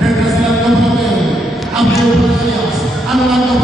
Retrasando el papel, abrió para Díaz, anulando